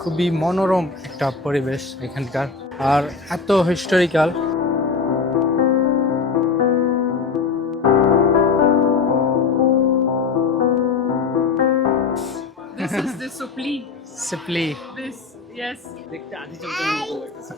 খুবই মনোরম একটা পরিবেশ এখানকার আর এত হিস্টোরিক্যাল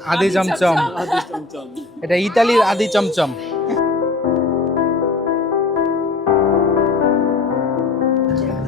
আদি চমচম। এটা ইতালির আদি চমচম।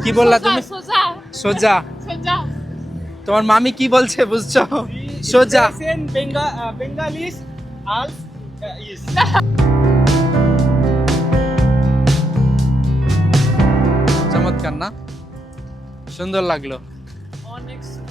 কি বললা তুমি? সোজা soja. তোমার মামি কি বলছে বুঝছ? সোজা। বেঙ্গালিস চমৎকার না? সুন্দর লাগল।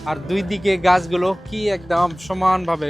আর দুই দিকে গাছগুলো কি একদম সমানভাবে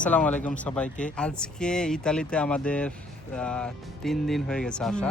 আসসালামু আলাইকুম সবাইকে। আজকে ইতালিতে আমাদের আহ, তিন দিন হয়ে গেছে আসা।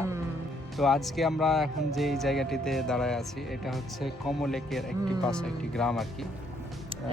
তো আজকে আমরা এখন যে জায়গাটিতে দাঁড়ায় আছি এটা হচ্ছে কমলেকের একটি পাশে একটি গ্রাম আর কি।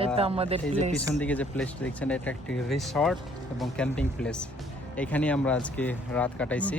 এটা আমাদের এই যে পিছন দিকে যে প্লেস দেখছেন এটা একটি রিসর্ট এবং ক্যাম্পিং প্লেস এখানেই আমরা আজকে রাত কাটাইছি।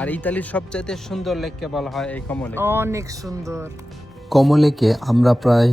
আর ইতালির সবচাইতে সুন্দর লেককে বলা হয় এই কমলেক অনেক সুন্দর। কমলেকে আমরা প্রায়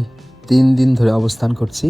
তিন দিন ধরে অবস্থান করছি।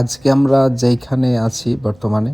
আজকে আমরা যেখানে আছি বর্তমানে,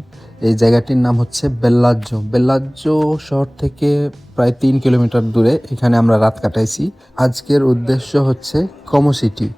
এই জায়গাটির নাম হচ্ছে বেল্লাজ্জো। বেল্লাজ্জো শহর থেকে প্রায় তিন কিলোমিটার দূরে এখানে আমরা রাত কাটাইছি। আজকের উদ্দেশ্য হচ্ছে কমো সিটি।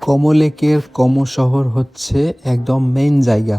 কমলেকের কমো শহর হচ্ছে একদম মেইন জায়গা।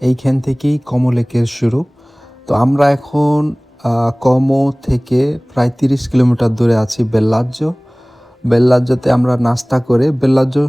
এইখান থেকেই কমলেকের শুরু। তো আমরা এখন কমো থেকে প্রায় তিরিশ কিলোমিটার দূরে আছি বেল্লাজ্জো। বেল্লাজ্জোতে আমরা নাস্তা করে, বেল্লাজ্জো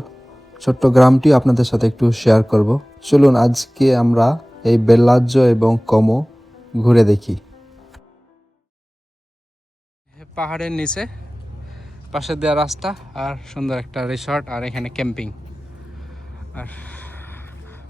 ছোট্ট গ্রামটি আপনাদের সাথে একটু শেয়ার করব। চলুন আজকে আমরা এই বেল্লাজ্জো এবং কমো ঘুরে দেখি। পাহাড়ের নিচে পাশে দেওয়া রাস্তা আর সুন্দর একটা রিসর্ট আর এখানে ক্যাম্পিং আর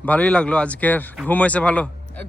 ভালোই লাগল আজকের ঘুম হয়েছে ভালো?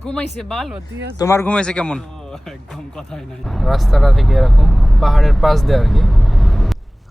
ঘুমাইছে ভালো তোমার ঘুম হয়েছে কেমন? একদম কথাই নাই। রাস্তাটা থেকে এরকম পাহাড়ের পাশ দিয়ে আর কি।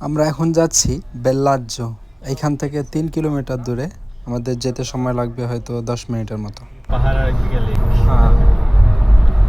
আমরা এখন যাচ্ছি বেল্লাজ্জো। এখান থেকে তিন কিলোমিটার দূরে আমাদের যেতে সময় লাগবে হয়তো দশ মিনিটের মতো পাহাড় আর একদিকে হ্যাঁ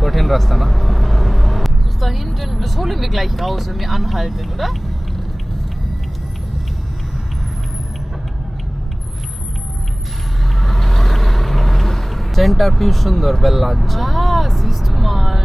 কঠিন রাস্তা না da hinten, das holen wir gleich raus, wenn wir anhalten, oder? Centre piece সুন্দর বেল্লাজ্জো Ah, siehst du mal.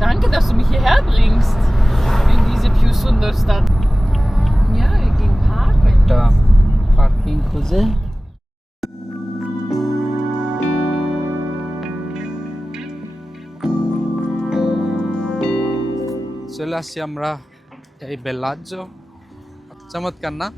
Danke, dass du mich hierher bringst. In diese wir gehen parken. একটা পার্কিং খুঁজে। চলে আসছি আমরা এই বেলাজ্জ চমৎকার না?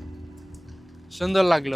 সুন্দর লাগল।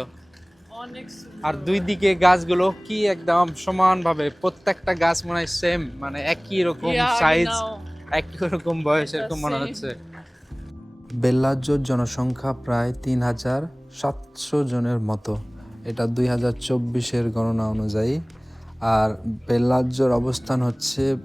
আর দুই দিকে গাছগুলো কি একদম সমানভাবে প্রত্যেকটা গাছ মনে হয় সেম মানে একই রকম সাইজ একই রকম বয়স এরকম মনে হচ্ছে। বেল্লাজ্জোর জনসংখ্যা প্রায় তিন হাজার সাতশো জনের মতো। এটা দুই হাজার চব্বিশের গণনা অনুযায়ী। আর বেল্লাজ্জোর অবস্থান হচ্ছে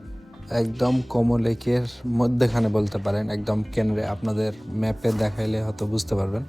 একদম কমলেকের মধ্যেখানে বলতে পারেন। একদম কেন্দ্রে আপনাদের ম্যাপে দেখাইলে হয়তো বুঝতে পারবেন।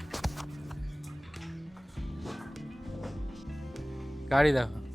গাড়ি দেখো।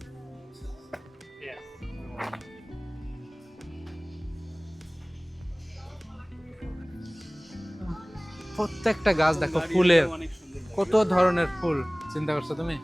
প্রত্যেকটা গাছ দেখো ফুলের। কত ধরনের ফুল চিন্তা করছ তুমি?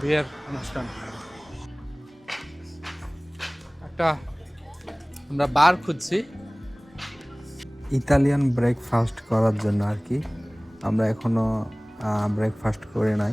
বিয়ের অনুষ্ঠান। একটা আমরা বার খুঁজছি। ইতালিয়ান ব্রেকফাস্ট করার জন্য আর কি। আমরা এখনও ব্রেকফাস্ট করে নাই।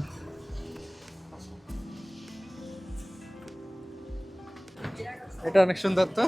এটা অনেক সুন্দর তো।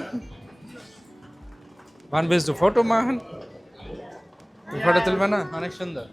মান বেশ ফটো মান ফটো তুলবে না? অনেক সুন্দর।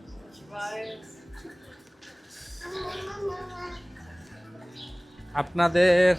আপনাদের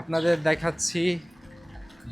আপনাদের দেখাচ্ছি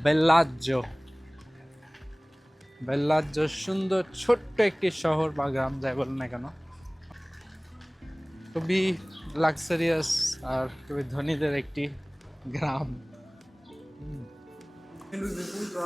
বেল্লাজ্জ। বেল্লাজ্য সুন্দর ছোট্ট একটি শহর বা গ্রাম যাই বলেন না কেন। খুবই লাক্সারিয়াস আর খুবই ধনীদের একটি গ্রাম।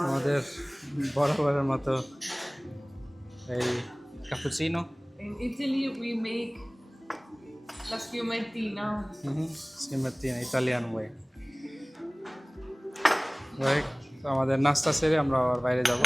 আমাদের বরাবরের মতো এই cappuccino In Italy, we make la schiumettina. সিমেতিন ইতালিয়ান ওয়ে তো আমাদের নাস্তা সেরে আমরা আবার বাইরে যাব।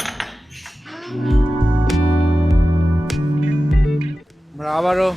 আমরা আবারও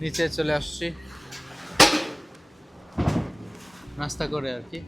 নিচে চলে আসছি। নাস্তা করে আর কি।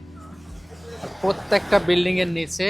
প্রত্যেকটা বিল্ডিং এর নিচে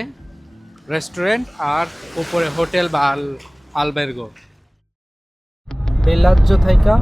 রেস্টুরেন্ট আর উপরে হোটেল বা আল আলবেরগো বেলাজ্য থাইকা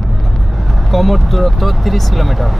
কমর দূরত্ব তিরিশ কিলোমিটার।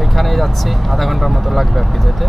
ওইখানে যাচ্ছি, আধা ঘণ্টার মতো লাগবে আর কি যেতে।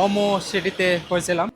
কমো সিটিতে হয়েছিলাম।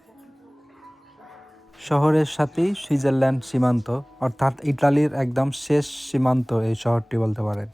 শহরের সাথেই সুইজারল্যান্ড সীমান্ত অর্থাৎ ইতালির একদম শেষ সীমান্ত এই শহরটি বলতে পারেন।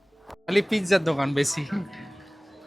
খালি পিৎজার দোকান বেশি।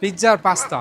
পিৎজা আর পাস্তা।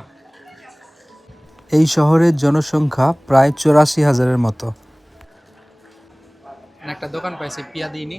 এই শহরের জনসংখ্যা প্রায় চৌরাশি হাজারের মতো। একটা দোকান পাইছি পিয়াদিনি।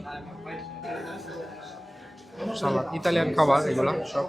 সালাদ ইতালিয়ান খাবার এগুলো সব।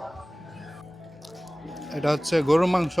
এটা হচ্ছে গরুর মাংস।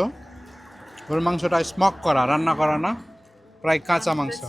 গরুর মাংসটা স্মক করা, রান্না করা না, প্রায় কাঁচা মাংস।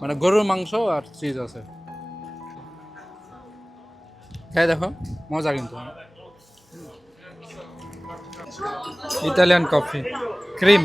মানে গরুর মাংস আর চিজ আছে। খাই দেখো, মজা কিন্তু। ইতালিয়ান কফি ক্রিম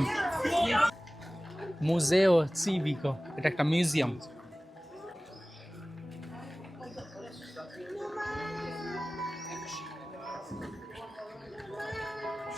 মুজেও সিভিকো এটা একটা মিউজিয়াম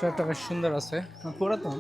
শহরটা বেশ সুন্দর আছে। পুরাতন।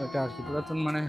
ওইটা আর কি, পুরাতন মানে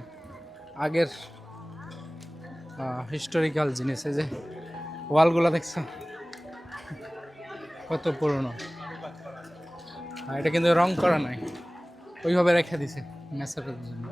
আগের হিস্টোরিক্যাল জিনিস। এই যে ওয়ালগুলো দেখছ? কত পুরনো। এটা কিন্তু রং করা নাই। ওইভাবে রেখে দিছে ম্যাচের জন্য।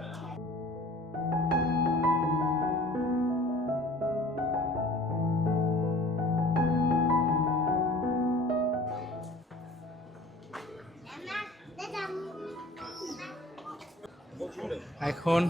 এখন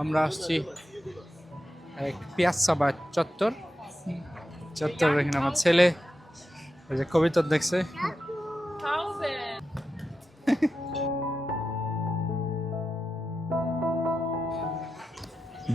আমরা আসছি এক পিয়াসা বা চত্বর। চত্বর এখানে আমার ছেলে ওই যে কবিতর দেখছে।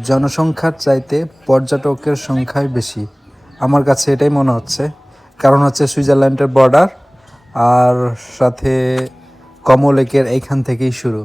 জনসংখ্যার চাইতে পর্যটকের সংখ্যাই বেশি। আমার কাছে এটাই মনে হচ্ছে। কারণ হচ্ছে সুইজারল্যান্ডের বর্ডার আর সাথে কমলেকের এইখান থেকেই শুরু।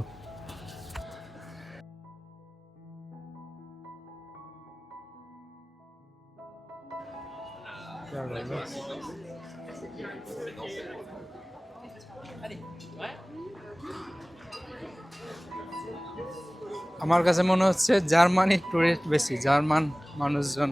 আমার কাছে মনে হচ্ছে জার্মানি টুরিস্ট বেশি জার্মান মানুষজন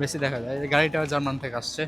বেশি দেখা যায়। এই গাড়িটাও জার্মান থেকে আসছে।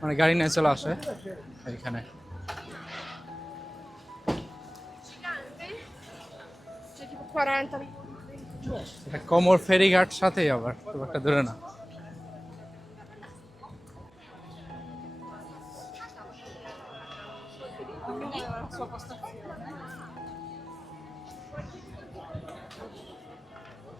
মানে গাড়ি নিয়ে চলে আসে এইখানে কোমর কমর ফেরিঘাট সাথেই আবার খুব একটা দূরে না।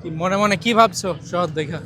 কি মনে মনে কি ভাবছ শহর দেখা?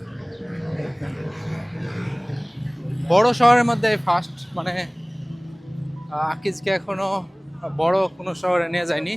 বড় শহরের মধ্যে ফার্স্ট মানে আকিজকে এখনও বড় কোনো শহরে নিয়ে যায়নি।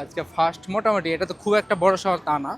আজকে ফার্স্ট মোটামুটি, এটা তো খুব একটা বড় শহর তা না।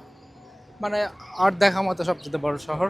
মানে আর দেখা মতো সবচেয়ে বড় শহর।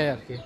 এই আর কি।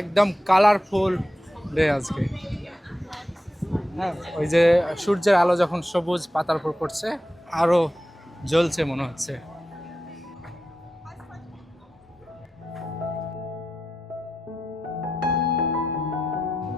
একদম কালারফুল ডে আজকে। হ্যাঁ ওই যে সূর্যের আলো যখন সবুজ পাতার উপর পড়ছে আরও জ্বলছে মনে হচ্ছে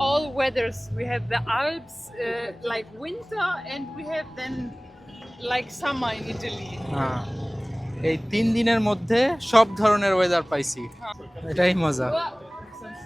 All weathers. We have the Alps, uh, like winter, and we have then like summer in Italy. হ্যাঁ এই তিন দিনের মধ্যে সব ধরনের ওয়েদার পাইছি এটাই মজা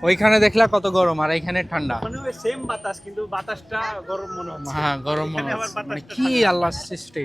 ওইখানে দেখলা কত গরম আর এখানে ঠান্ডা। মানে সেম বাতাস কিন্তু বাতাসটা গরম মনে হচ্ছে। হ্যাঁ গরম মনে হচ্ছে। মানে কি আল্লাহ সৃষ্টি।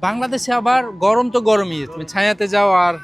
বাংলাদেশে আবার গরম তো গরমই। তুমি ছায়াতে যাও আর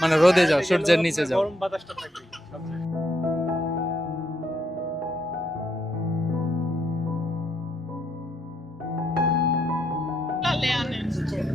মানে রোদে যাও সূর্যের নিচে যাও। গরম বাতাসটা থাকে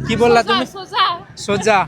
কি বললা তুমি? Soja, সোজা।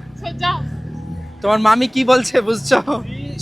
তোমার মামি কি বলছে বুঝছ?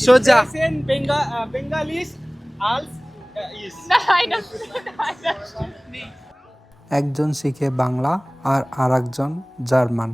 সোজা। Das stimmt nicht. একজন শিখে বাংলা আর আর একজন জার্মান।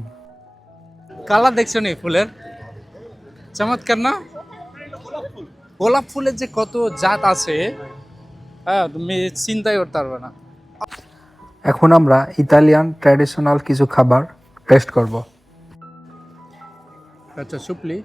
কালার দেখছ নি ফুলের? চমৎকার না? গোলাপ ফুলের যে কত জাত আছে হ্যাঁ তুমি চিন্তাই করতে পারবে না। এখন আমরা ইতালিয়ান ট্র্যাডিশনাল কিছু খাবার টেস্ট করব। আচ্ছা সুপলি।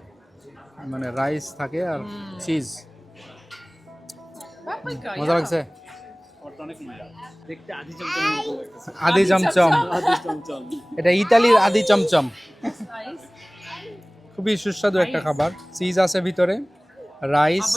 মানে রাইস থাকে আর চিজ মজা. লাগছে? আদি চমচম। এটা ইতালির আদি চমচম। খুবই সুস্বাদু একটা খাবার। চিজ আছে ভিতরে। রাইস.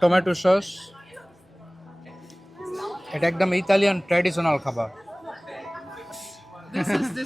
টমেটো সস এটা একদম ইতালিয়ান ট্র্যাডিশনাল খাবার। This is the.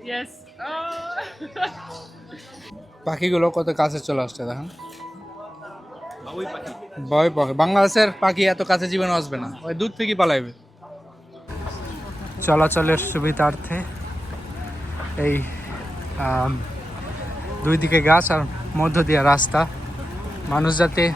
পাখিগুলো কত কাছে চলে আসছে দেখেন? ওই পাখি। বাংলাদেশের পাখি এত কাছে জীবনে আসবে না। ওই দূর থেকে পালাইবে। চলাচলের সুবিধার্থে এই আম, দুই দিকে গাছ আর মধ্য দিয়ে রাস্তা। মানুষ যাতে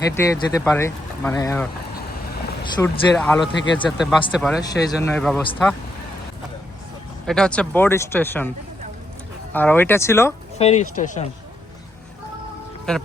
হেঁটে যেতে পারে মানে সূর্যের আলো থেকে যাতে বাঁচতে পারে সেই জন্য এই ব্যবস্থা। এটা হচ্ছে বোর্ড স্টেশন। আর ওইটা ছিল ফেরি স্টেশন।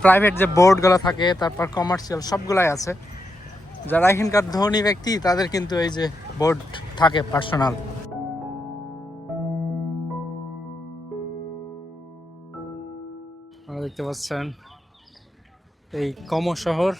প্রাইভেট যে বোর্ডগুলো থাকে তারপর কমার্শিয়াল সবগুলাই আছে। যারা এখানকার ধনী ব্যক্তি তাদের কিন্তু এই যে বোর্ড থাকে পার্সোনাল দেখতে পাচ্ছেন এই কম শহর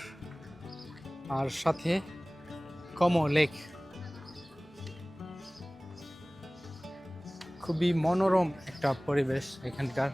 আর সাথে কম লেক। খুবই মনোরম একটা পরিবেশ এখানকার।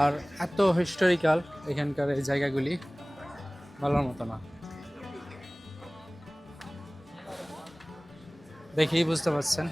আর এত হিস্টোরিক্যাল এখানকার এই জায়গাগুলি, ভালোর মতো না। দেখেই বুঝতে পারছেন।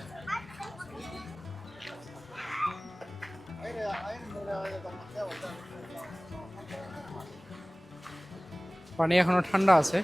পানি এখনও ঠান্ডা আছে,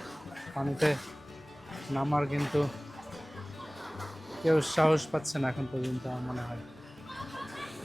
পানিতে নামার কিন্তু কেউ সাহস পাচ্ছে না এখন পর্যন্ত আমার মনে হয়।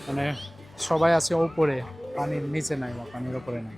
মানে সবাই আছে ওপরে, পানির নিচে নাই বা পানির ওপরে নাই।